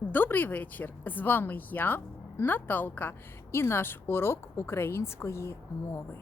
Добрий вечір! З вами я, Наталка, і наш урок української мови.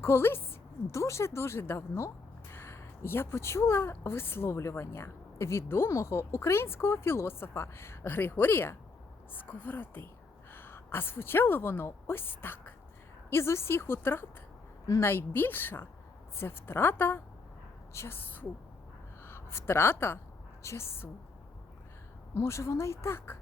Колись дуже-дуже давно я почула висловлювання відомого українського філософа Григорія Сковороди. А звучало воно ось так: із усіх утрат найбільша це втрата часу. Втрата часу. Може, воно і так.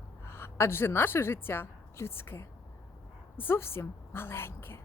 Адже наше життя людське зовсім маленьке.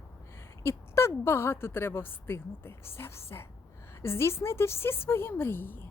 І так багато треба встигнути все-все, здійснити всі свої мрії.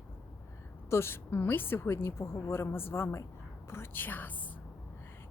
Тож ми сьогодні поговоримо з вами про час.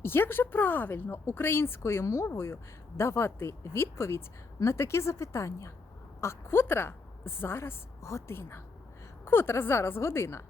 Як же правильно українською мовою давати відповідь на такі запитання? А котра зараз година? Котра зараз година?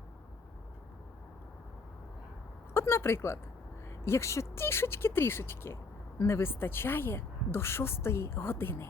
От, наприклад, якщо трішечки-трішечки не вистачає до шостої години,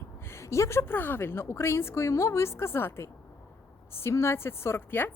як же правильно українською мовою сказати 17.45,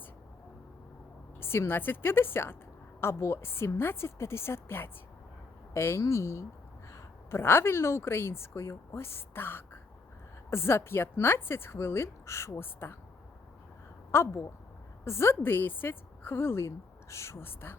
17.50 або 17.55? Е, ні. Правильно українською ось так. За 15 хвилин шоста. Або за 10 хвилин шоста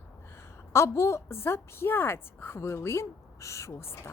або за 5 хвилин шоста.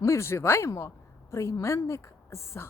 Ми вживаємо прийменник за.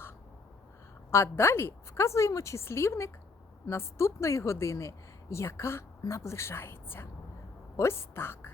А далі вказуємо числівник наступної години, яка наближається. Ось так.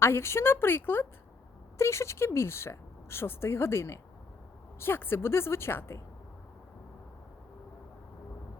А якщо, наприклад, трішечки більше шостої години, як це буде звучати?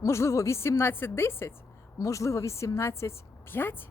Можливо, 18.10? Можливо, 18.05?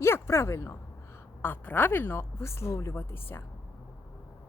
Як правильно? А правильно висловлюватися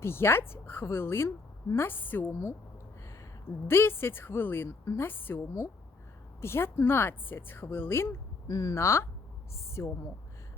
5 хвилин на сьому, 10 хвилин на сьому, 15 хвилин на сьому.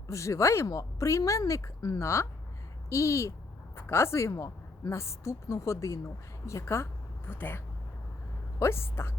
Вживаємо прийменник на і вказуємо наступну годину, яка буде. Ось так.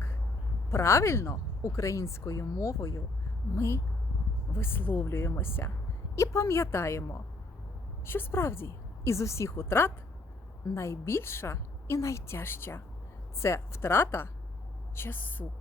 Правильно українською мовою ми висловлюємося і пам'ятаємо, що справді із усіх утрат найбільша і найтяжча це втрата часу.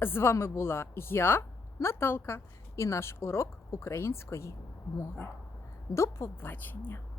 З вами була я, Наталка, і наш урок української мови. До побачення!